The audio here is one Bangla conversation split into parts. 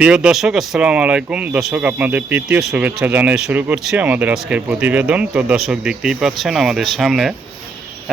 প্রিয় দর্শক আসসালামু আলাইকুম। দর্শক আপনাদের প্রীতীয় শুভেচ্ছা জানিয়ে শুরু করছি আমাদের আজকের প্রতিবেদন। তো দর্শক দেখতেই পাচ্ছেন আমাদের সামনে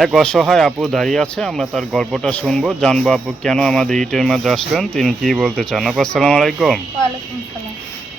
এক অসহায় আপু দাঁড়িয়ে আছে। আমরা তার গল্পটা শুনব। জানব আপু কেন আমাদের ইটের মাঝে আসলেন? তিনি কি বলতে চান? আপু আসসালামু আলাইকুম।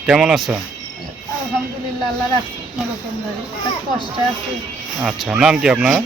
কেমন আছেন? আচ্ছা নাম কি আপনার?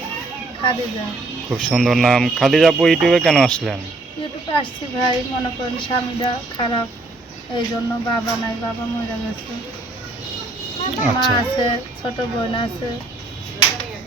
খুব সুন্দর নাম। খাদিজা আপু ইউটিউবে কেন আসলেন? ইউটিউবে আসছি ভাই মনে করেন স্বামীটা খারাপ। এই জন্য বাবা নাই বাবা মরে গেছে। মা আচ্ছা। আছে ছোট বোন আছে।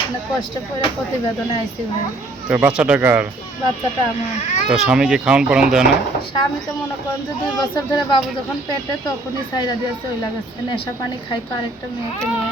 অনেক কষ্ট করে প্রতিবেদনে আইছি ভাই। তো বাচ্চাটা কার? বাচ্চাটা আমার। তো স্বামীকে খাওয়ান পড়ান দেয় না? স্বামীকে মনে করেন যে দুই বছর ধরে বাবু যখন পেটে তখনই সাইরা দিয়ে চলে গেছে। নেশা পানি খাইতো আরেকটা মেয়েকে নিয়ে।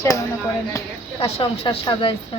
সে মনে করেন তার সংসার সাজাইছে।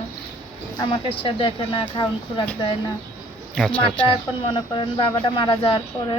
আমাকে সে দেখে না খাওন খোরাক দেয় না। আচ্ছা মাটা আচ্ছা। এখন মনে করেন বাবাটা মারা যাওয়ার পরে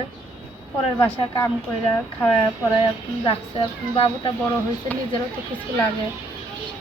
পরের বাসায় কাম কইরা খাওয়া পরে রাখছে বাবুটা বড় হয়েছে নিজেরও তো কিছু লাগে।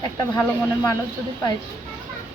একটা ভালো মনের মানুষ যদি পাই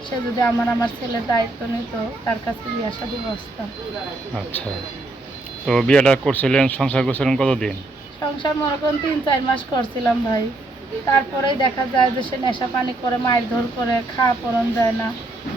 সে যদি আমার আমার ছেলের দায়িত্ব নিত তার কাছে বিয়ে শাদি বসতাম। আচ্ছা। তো বিয়েটা করছিলেন সংসার করছিলেন কতদিন? সংসার মনে করেন তিন চার মাস করছিলাম ভাই। তারপরেই দেখা যায় যে সে নেশা পানি করে মায়ের ধর করে খাওয়া পরন দেয় না।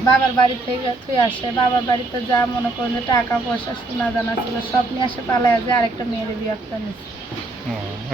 বাবার বাড়ি থেকে তুই আসে বাবার বাড়িতে যা মনে করেন যে টাকা পয়সা সোনা দানা ছিল সব নিয়ে আসে পালায় যে আরেকটা মেয়ের বিয়ে নিচ্ছে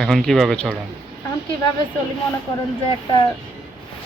এখন কীভাবে চলেন? এখন কীভাবে চলি? মনে করেন যে একটা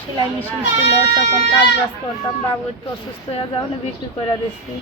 সেলাই মেশিন ছিল তখন কাজ বাজ করতাম বাবু একটু অসুস্থ হয়ে যাও বিক্রি করে দিচ্ছি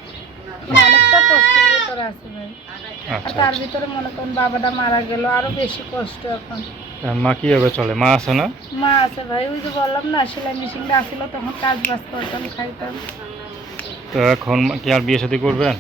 অনেকটা কষ্টের ভিতরে আছে ভাই। আর আচ্ছা। তার ভিতরে মনে করেন বাবাটা মারা গেল আরও বেশি কষ্ট এখন। মা কীভাবে চলে? মা আছে না? মা আছে ভাই ওই যে বললাম না সেলাই মেশিনটা আসছিল তখন কাজ বাজ করতাম খাইতাম। তো এখন কি আর বিয়ে শাদী করবেন?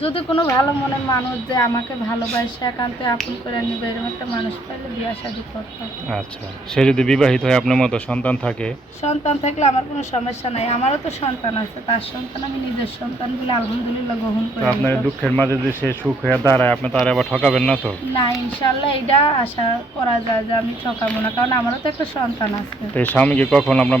যদি কোনো ভালো মনের মানুষ যে আমাকে ভালোবাসে একান্তে আপন করে নিবে এরকম একটা মানুষ পাইলে বিয়া শাদি করতাম। আচ্ছা সে যদি বিবাহিত হয় আপনার মতো সন্তান থাকে? সন্তান থাকলে আমার কোনো সমস্যা নাই আমারও তো সন্তান আছে তার সন্তান আমি নিজের সন্তান বলে আলহামদুলিল্লাহ গ্রহণ করে আপনার দুঃখের মাঝে যে সে সুখ হয়ে দাঁড়ায় আপনি তার আবার ঠকাবেন না তো? না ইনশাল্লাহ এটা আশা করা যায় যে আমি ঠকাবো না কারণ আমারও তো একটা সন্তান আছে। তো স্বামীকে কখন আপনার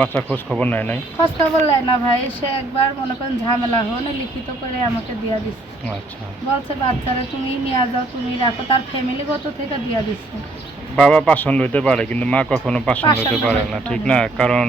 বাচ্চা খোঁজ খবর নেয় নাই? খোঁজ খবর নেয় না ভাই সে একবার মনে করেন ঝামেলা হলে লিখিত করে আমাকে দিয়া দিচ্ছে বলছে বাচ্চারা তুমি নিয়ে যাও তুমি রাখো তার ফ্যামিলিগত থেকে দিয়ে দিচ্ছে বাবা পাষণ্ড হইতে পারে কিন্তু মা কখনো পাষণ্ড হইতে পারে না ঠিক না। কারণ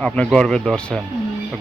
আপনি গর্বে ধরছেন।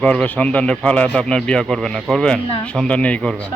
গর্বের সন্তানরে ফালায় তো আপনার বিয়া করবেন? না। করবেন। সন্তান নিয়েই করবেন।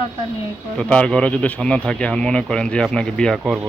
তো তার ঘরে যদি সন্ধান থাকে এখন মনে করেন যে আপনাকে বিয়া করব।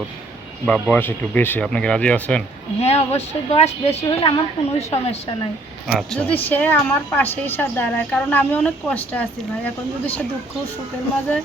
বা বয়স একটু বেশি আপনি কি রাজি আছেন? হ্যাঁ অবশ্যই। বয়স বেশি হলে আমার কোনোই সমস্যা নাই। আচ্ছা। যদি সে আমার পাশে এসে দাঁড়ায় কারণ আমি অনেক কষ্টে আছি ভাই। এখন যদি সে দুঃখ সুখের মাঝে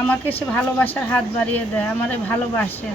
আমাকে সে ভালোবাসার হাত বাড়িয়ে দেয় আমারে ভালোবাসে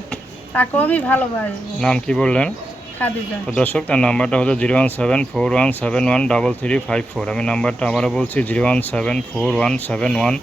তাকেও আমি ভালোবাসি। নাম কি বললেন? দর্শক তার নাম্বারটা হচ্ছে zero one seven four one seven one double three five four. আমি নাম্বারটা আবারও বলছি zero one seven four one seven one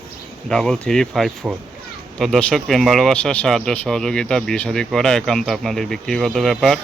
double three five four. তো দর্শক, প্রেম, ভালোবাসা, সাহায্য, সহযোগিতা, বিয়ে করা একান্ত আপনাদের ব্যক্তিগত ব্যাপার।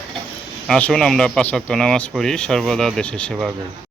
আসুন আমরা পাঁচক্ত নামাজ পড়ি, সর্বদা দেশের সেবা করি।